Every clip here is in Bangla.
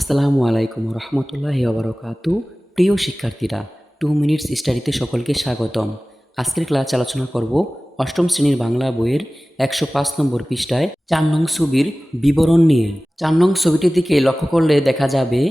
আসসালামু আলাইকুম রহমতুল্লাহ আবরকাতু প্রিয় শিক্ষার্থীরা, টু মিনিটস স্টাডিতে সকলকে স্বাগতম। আজকের ক্লাস আলোচনা করব অষ্টম শ্রেণির বাংলা বইয়ের একশো পাঁচ নম্বর পৃষ্ঠায় চার নং ছবির বিবরণ নিয়ে। চার নং ছবিটির দিকে লক্ষ্য করলে দেখা যাবে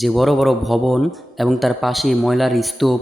যে বড় বড় ভবন এবং তার পাশে ময়লার স্তূপ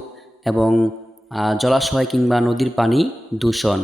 এবং জলাশয় কিংবা নদীর পানি দূষণ।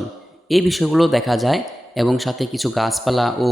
এই বিষয়গুলো দেখা যায় এবং সাথে কিছু গাছপালা ও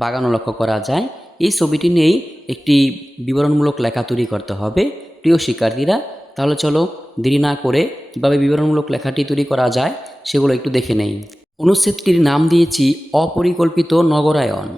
বাগানও লক্ষ্য করা যায়। এই ছবিটি নিয়েই একটি বিবরণমূলক লেখা তৈরি করতে হবে। প্রিয় শিক্ষার্থীরা, তাহলে চলো দেরি না করে কীভাবে বিবরণমূলক লেখাটি তৈরি করা যায় সেগুলো একটু দেখে নেই। অনুচ্ছেদটির নাম দিয়েছি অপরিকল্পিত নগরায়ন।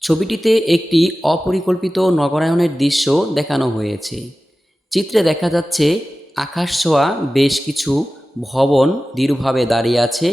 ছবিটিতে একটি অপরিকল্পিত নগরায়নের দৃশ্য দেখানো হয়েছে। চিত্রে দেখা যাচ্ছে আকাশ ছোঁয়া বেশ কিছু ভবন দৃঢ়ভাবে দাঁড়িয়ে আছে।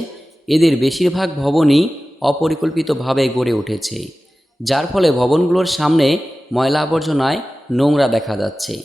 এদের বেশিরভাগ ভবনই অপরিকল্পিতভাবে গড়ে উঠেছে। যার ফলে ভবনগুলোর সামনে ময়লা আবর্জনায় নোংরা দেখা যাচ্ছে।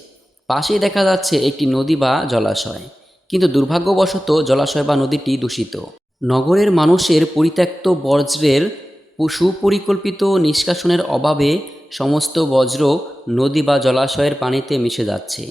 পাশেই দেখা যাচ্ছে একটি নদী বা জলাশয়। কিন্তু দুর্ভাগ্যবশত জলাশয় বা নদীটি দূষিত। নগরের মানুষের পরিত্যক্ত বজ্রের সুপরিকল্পিত নিষ্কাশনের অভাবে সমস্ত বজ্র নদী বা জলাশয়ের পানিতে মিশে যাচ্ছে।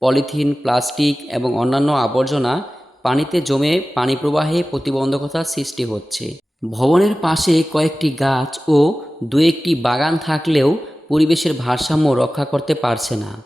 পলিথিন, প্লাস্টিক এবং অন্যান্য আবর্জনা পানিতে জমে পানি প্রবাহে প্রতিবন্ধকতার সৃষ্টি হচ্ছে। ভবনের পাশে কয়েকটি গাছ ও দু একটি বাগান থাকলেও পরিবেশের ভারসাম্য রক্ষা করতে পারছে না।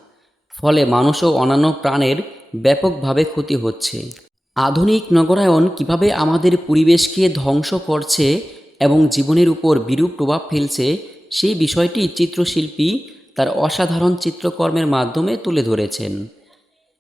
ফলে মানুষ ও অন্যান্য প্রাণের ব্যাপকভাবে ক্ষতি হচ্ছে। আধুনিক নগরায়ন কীভাবে আমাদের পরিবেশকে ধ্বংস করছে এবং জীবনের উপর বিরূপ প্রভাব ফেলছে, সেই বিষয়টি চিত্রশিল্পী তার অসাধারণ চিত্রকর্মের মাধ্যমে তুলে ধরেছেন।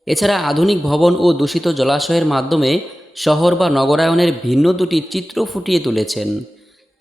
এছাড়া আধুনিক ভবন ও দূষিত জলাশয়ের মাধ্যমে শহর বা নগরায়নের ভিন্ন দুটি চিত্র ফুটিয়ে তুলেছেন।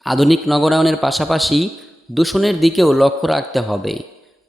আধুনিক নগরায়নের পাশাপাশি দূষণের দিকেও লক্ষ্য রাখতে হবে।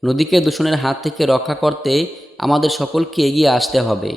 নদীকে দূষণের হাত থেকে রক্ষা করতে আমাদের সকলকে এগিয়ে আসতে হবে।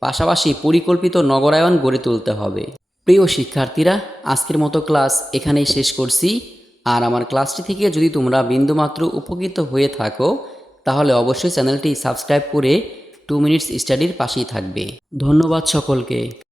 পাশাপাশি পরিকল্পিত নগরায়ন গড়ে তুলতে হবে। প্রিয় শিক্ষার্থীরা, আজকের মতো ক্লাস এখানেই শেষ করছি। আর আমার ক্লাসটি থেকে যদি তোমরা বিন্দুমাত্র উপকৃত হয়ে থাকো, তাহলে অবশ্যই চ্যানেলটি সাবস্ক্রাইব করে টু মিনিটস স্টাডির পাশেই থাকবে। ধন্যবাদ সকলকে।